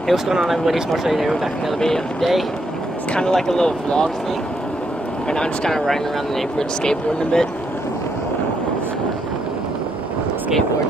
Hey, what's going on everybody? It's Marshall here, We're back with another video. Today, it's kind of like a little vlog thing. Right now I'm just kind of riding around the neighborhood, skateboarding a bit. Skateboard.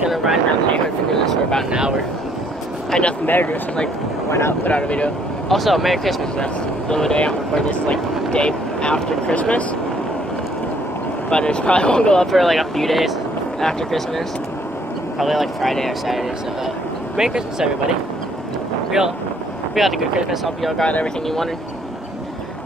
Gonna ride around the neighborhood, been doing this for about an hour. I had nothing better to do, so I'm like, why not put out a video? Also, Merry Christmas, that's the day I'm recording this, like, day after Christmas. But it probably won't go up for like a few days after Christmas. Probably like Friday or Saturday, so uh, Merry Christmas, everybody. We all, we had a good Christmas. Hope you all got everything you wanted.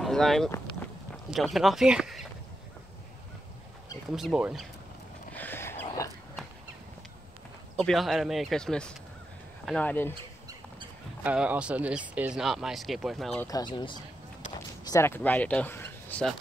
As I'm jumping off here. Here comes the board. Hope you all had a Merry Christmas. I know I did. Uh, also, this is not my skateboard, my little cousin's. Said I could ride it though, so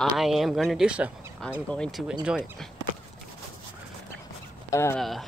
I am going to do so. I'm going to enjoy it. Uh,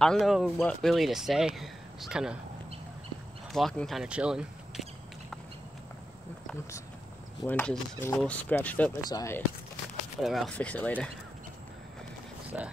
I don't know what really to say. Just kind of walking, kind of chilling. Oops. Is a little scratched up. It's alright. Whatever, I'll fix it later. So,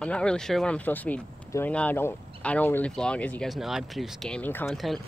I'm not really sure what I'm supposed to be doing now. I don't. I don't really vlog, as you guys know. I produce gaming content.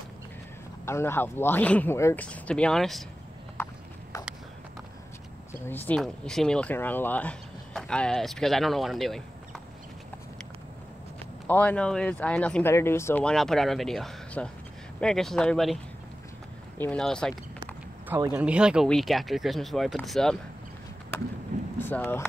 I don't know how vlogging works, to be honest. So you see, you see me looking around a lot. Uh, it's because I don't know what I'm doing. All I know is I had nothing better to do, so why not put out a video? So, Merry Christmas, everybody. Even though it's like probably gonna be like a week after Christmas before I put this up. So,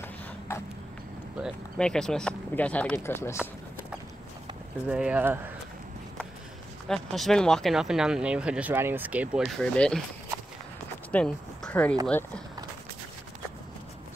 but Merry Christmas. You guys had a good Christmas. They, uh, I've just been walking up and down the neighborhood just riding the skateboard for a bit. It's been pretty lit.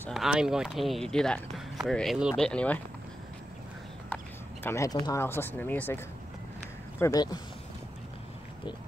So I'm going to continue to do that for a little bit anyway. Got my headphones on, I was listening to music for a bit.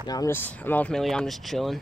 Now I'm just, I'm ultimately, I'm just chilling,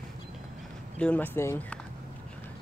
doing my thing.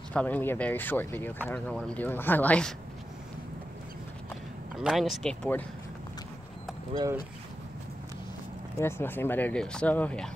It's probably going to be a very short video because I don't know what I'm doing with my life. I'm riding a skateboard, road. There's nothing better to do, so yeah.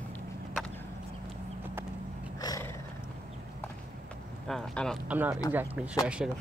Uh, I don't. I'm not exactly sure. I should have.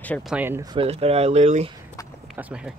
I should have planned for this better. I literally. That's my hair.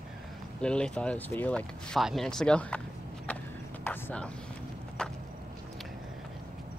Literally thought of this video like five minutes ago. So.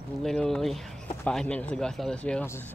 Literally five minutes ago, I thought this video. I was just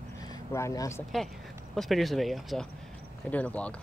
riding down. It's like, hey, let's produce a video. So, I'm doing a vlog.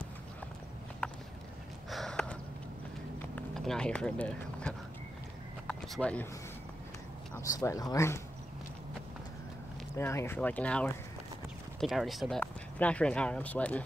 I've been out here for a bit. I'm sweating. I'm sweating hard. Been out here for like an hour. I think I already said that. Been out for an hour, I'm sweating.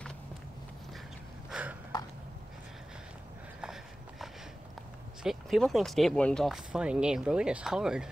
Skate people think skateboarding's all fun and games, bro. It is hard.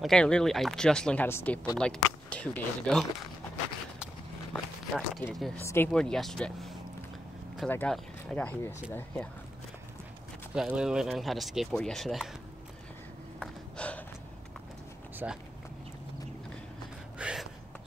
Like I literally, I just learned how to skateboard like two days ago. Not two days ago. Skateboard yesterday. Cause I got, I got here yesterday. Yeah. I literally learned how to skateboard yesterday. So,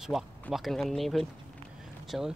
walk, walking around the neighborhood, chilling.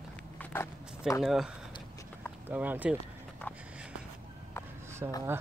Finna go around too. So, uh,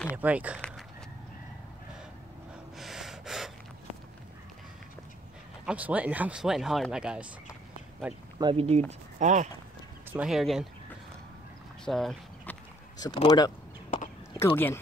need a break. I'm sweating. I'm sweating hard, my guys. My, you, dude. Ah, it's my hair again. So, set the board up. Go again.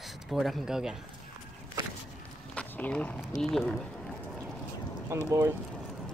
Set the board up and go again. Here we go. On the board,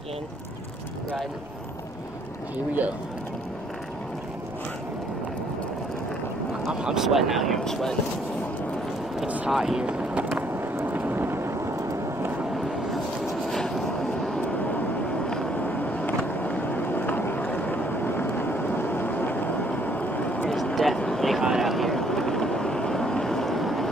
again, riding. Here we go. I'm, I'm sweating out here, I'm sweating. It's hot here. definitely hot out here.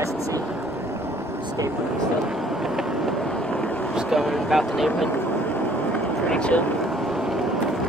guys can see. Skateboarding and stuff. Just going about the neighborhood. Pretty chill.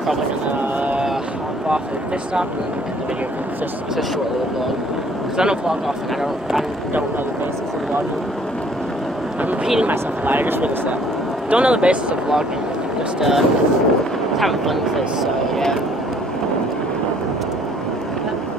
Probably gonna uh, hop off at this stop and end the video. It's just it's a short little vlog. Because I don't vlog often. I don't I don't know the basics of vlogging. I'm repeating myself a lot. I just realized that. Don't know the basics of vlogging. Just uh, just having fun with this. So yeah.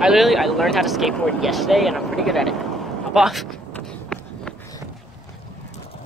I literally I learned how to skateboard yesterday, and I'm pretty good at it Hop off.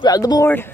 Grab the board.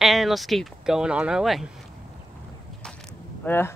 and let's keep going on our way. But, uh,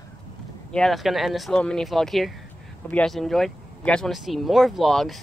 yeah, that's gonna end this little mini vlog here. Hope you guys enjoyed. If you guys want to see more vlogs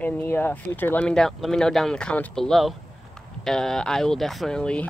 in the uh, future, let me down. Let me know down in the comments below. Uh, I will definitely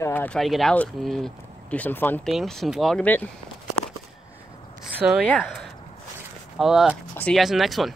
uh, try to get out and do some fun things and vlog a bit. So yeah, I'll uh, I'll see you guys in the next one.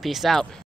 Peace out.